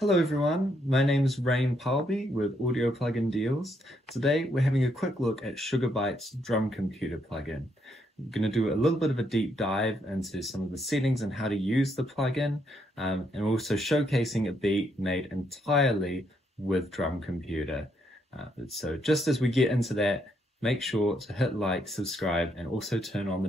Hello everyone, my name is Rain Palby with Audio Plugin Deals. Today we're having a quick look at Sugar Bytes' drum computer plugin. I'm going to do a little bit of a deep dive into some of the settings and how to use the plugin, um, and also showcasing a beat made entirely with drum computer. Uh, so just as we get into that, make sure to hit like, subscribe, and also turn on the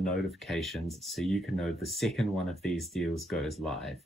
notifications so you can know the second one of these deals goes live.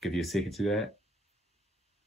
Give you a second to that.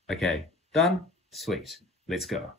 Okay, done? Sweet. Let's go.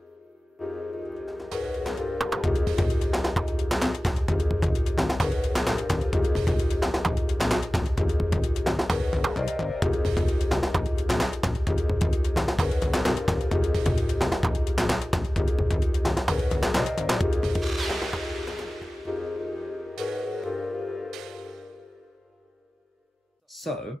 So,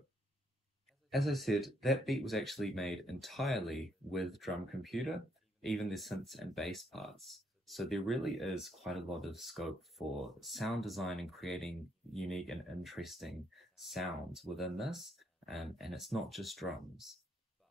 as I said, that beat was actually made entirely with drum computer, even the synths and bass parts. So there really is quite a lot of scope for sound design and creating unique and interesting sounds within this. Um, and it's not just drums,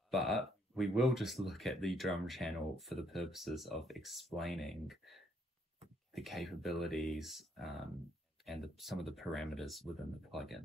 but we will just look at the drum channel for the purposes of explaining the capabilities um, and the, some of the parameters within the plugin.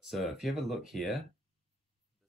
So if you have a look here,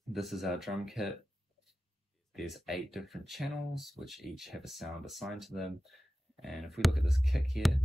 this is our drum kit. There's eight different channels, which each have a sound assigned to them. And if we look at this kick here,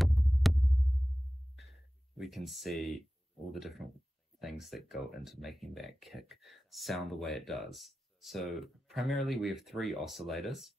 we can see all the different things that go into making that kick sound the way it does. So primarily we have three oscillators,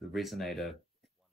the resonator,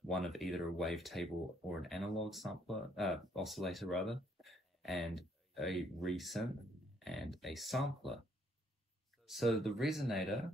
one of either a wavetable or an analog sampler, uh, oscillator rather, and a resynth and a sampler. So the resonator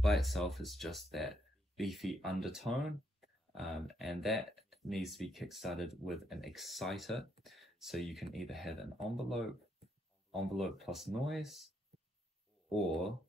by itself is just that beefy undertone, um, and that needs to be kickstarted with an exciter. So you can either have an envelope, envelope plus noise, or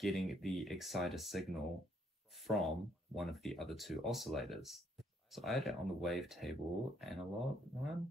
getting the exciter signal from one of the other two oscillators. So I had it on the wavetable analog one,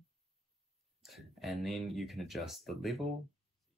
and then you can adjust the level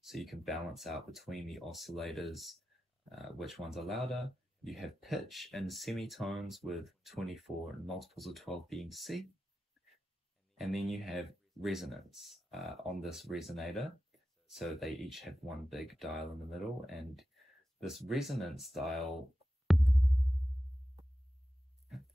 so you can balance out between the oscillators, uh, which ones are louder. You have pitch and semitones with 24 and multiples of 12 being C. And then you have resonance uh, on this resonator. So they each have one big dial in the middle and this resonance dial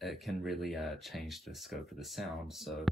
it can really uh, change the scope of the sound. So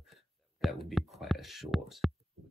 that would be quite a short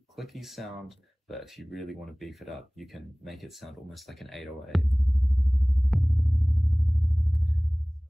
clicky sound but if you really want to beef it up, you can make it sound almost like an 808.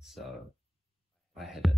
So I had it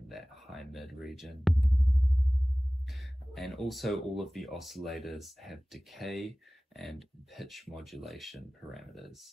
in that high mid region. And also all of the oscillators have decay and pitch modulation parameters.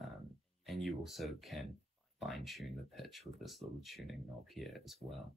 Um, and you also can fine tune the pitch with this little tuning knob here as well.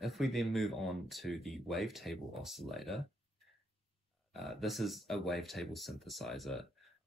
If we then move on to the wavetable oscillator, uh, this is a wavetable synthesizer,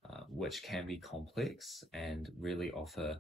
uh, which can be complex and really offer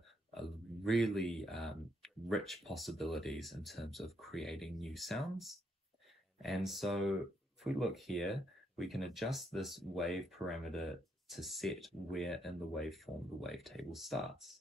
really um, rich possibilities in terms of creating new sounds. And so if we look here, we can adjust this wave parameter to set where in the waveform the wavetable starts.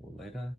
Or later.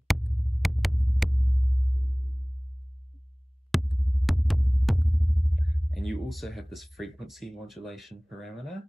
Also have this frequency modulation parameter,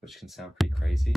which can sound pretty crazy.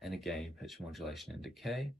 And again, pitch modulation and decay.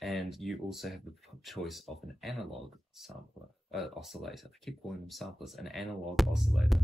And you also have the choice of an analog sampler, uh, oscillator. I keep calling them samplers, an analog oscillator.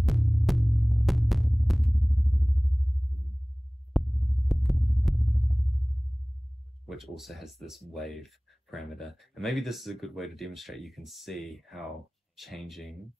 Which also has this wave parameter. And maybe this is a good way to demonstrate. You can see how changing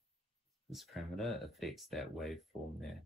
this parameter affects that waveform there.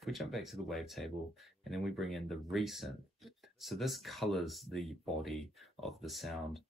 If we jump back to the wavetable and then we bring in the resynth. so this colors the body of the sound.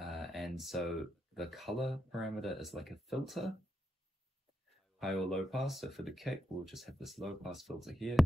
Uh, and so the color parameter is like a filter, high or low pass. So for the kick, we'll just have this low pass filter here.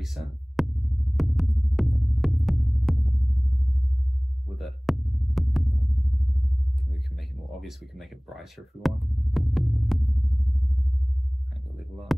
Recent. With it. We can make it more obvious, we can make it brighter if we want. And the level up.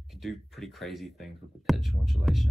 You can do pretty crazy things with the pitch modulation.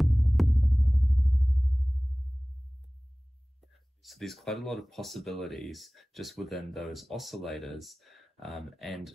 So there's quite a lot of possibilities just within those oscillators. Um, and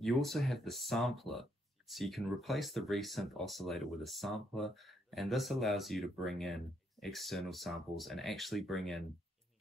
you also have the sampler. So you can replace the resynth oscillator with a sampler, and this allows you to bring in external samples and actually bring in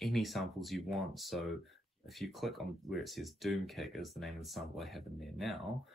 any samples you want. So if you click on where it says Doom Kick is the name of the sample I have in there now,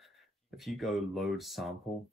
if you go load sample,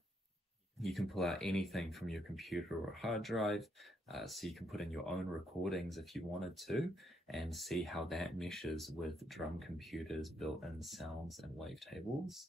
you can pull out anything from your computer or hard drive. Uh, so you can put in your own recordings if you wanted to and see how that meshes with drum computers built-in sounds and wavetables.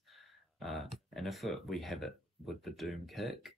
Uh, and if it, we have it with the Doom kick,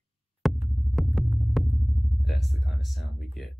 that's the kind of sound we get.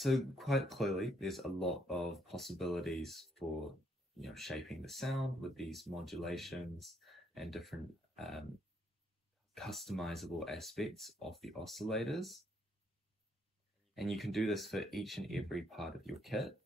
So quite clearly, there's a lot of possibilities for you know shaping the sound with these modulations and different um, customizable aspects of the oscillators. And you can do this for each and every part of your kit.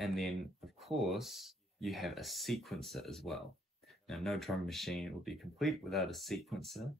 And then, of course, you have a sequencer as well. Now, no drum machine will be complete without a sequencer.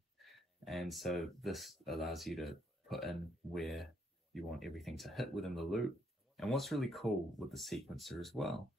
And so this allows you to put in where you want everything to hit within the loop. And what's really cool with the sequencer as well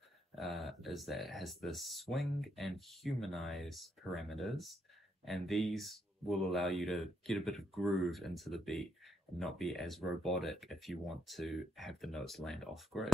uh, is that it has the swing and humanize parameters, and these will allow you to get a bit of groove into the beat and not be as robotic if you want to have the notes land off grid.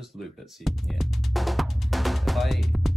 Just loop it can hear. If I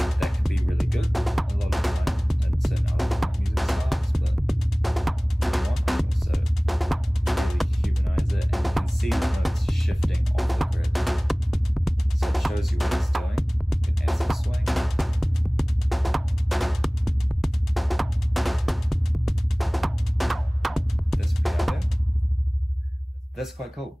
That's quite cool.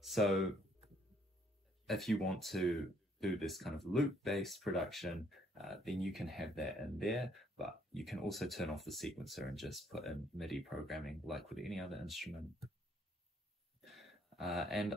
So if you want to do this kind of loop-based production, uh, then you can have that in there, but you can also turn off the sequencer and just put in MIDI programming like with any other instrument. Uh, and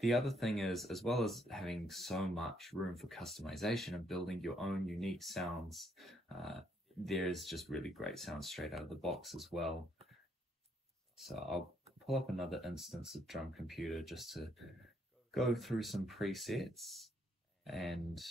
the other thing is, as well as having so much room for customization and building your own unique sounds, uh, there's just really great sounds straight out of the box as well. So I'll pull up another instance of Drum Computer just to go through some presets and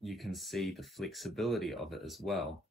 you can see the flexibility of it as well.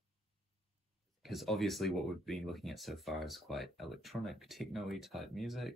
Because obviously what we've been looking at so far is quite electronic, techno-y type music.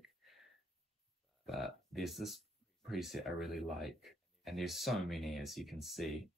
But there's this preset I really like, and there's so many as you can see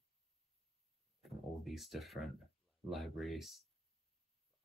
from all these different libraries.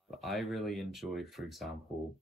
But I really enjoy, for example,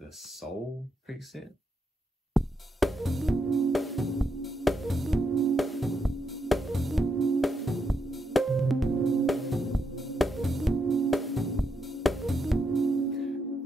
the soul preset.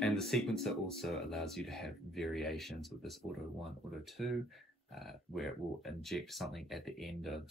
And the sequencer also allows you to have variations with this auto 1, auto 2, uh, where it will inject something at the end of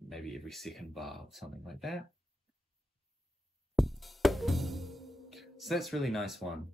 maybe every second bar or something like that. So that's really nice one.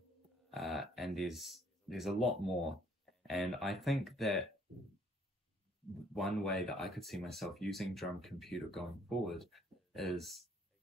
Uh, and there's there's a lot more. And I think that one way that I could see myself using drum computer going forward is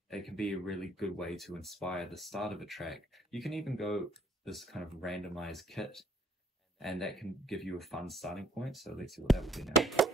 it can be a really good way to inspire the start of a track. You can even go this kind of randomized kit and that can give you a fun starting point. So let's see what that would be now.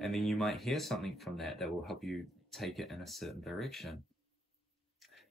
And then you might hear something from that that will help you take it in a certain direction.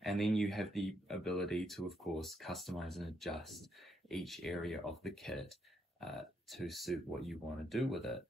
And then you have the ability to, of course, customize and adjust each area of the kit uh, to suit what you want to do with it.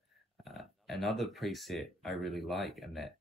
Uh, another preset I really like and that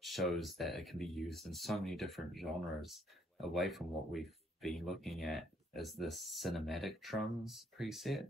shows that it can be used in so many different genres away from what we've been looking at is this cinematic drums preset.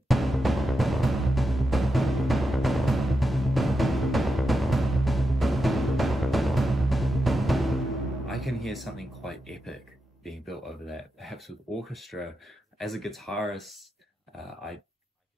Can hear something quite epic being built over that, perhaps with orchestra. As a guitarist, uh, I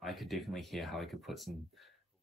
I could definitely hear how I could put some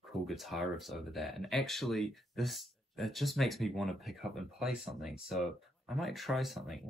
cool guitar riffs over that. And actually, this it just makes me want to pick up and play something. So I might try something.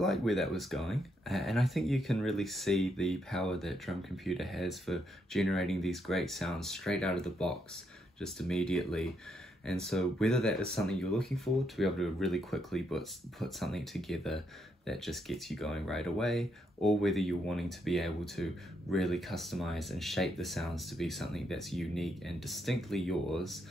Like where that was going, and I think you can really see the power that Drum Computer has for generating these great sounds straight out of the box, just immediately. And so whether that is something you're looking for, to be able to really quickly put, put something together that just gets you going right away, or whether you're wanting to be able to really customize and shape the sounds to be something that's unique and distinctly yours,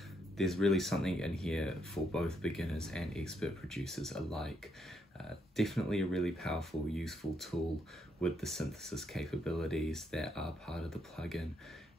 there's really something in here for both beginners and expert producers alike. Uh, definitely a really powerful, useful tool with the synthesis capabilities that are part of the plugin.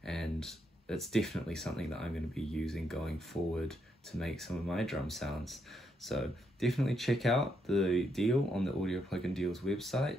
And it's definitely something that I'm going to be using going forward to make some of my drum sounds. So definitely check out the deal on the Audio Plugin Deals website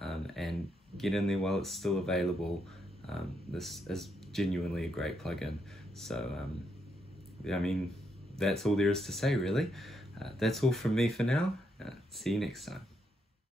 um, and get in there while it's still available. Um, this is genuinely a great plugin. So, um, I mean, that's all there is to say, really. Uh, that's all from me for now. See you next time.